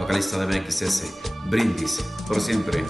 vocalista de BXS, Brindis, por siempre.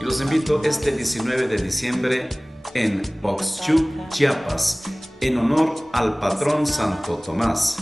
Y los invito este 19 de diciembre en Oxchuc, Chiapas, en honor al patrón Santo Tomás.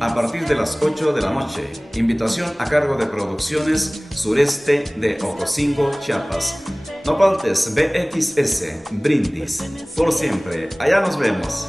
A partir de las 8 de la noche, invitación a cargo de Producciones Sureste de Ocosingo, Chiapas. No faltes BXS, Brindis, por siempre. Allá nos vemos.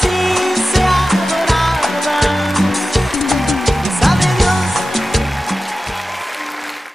penalties.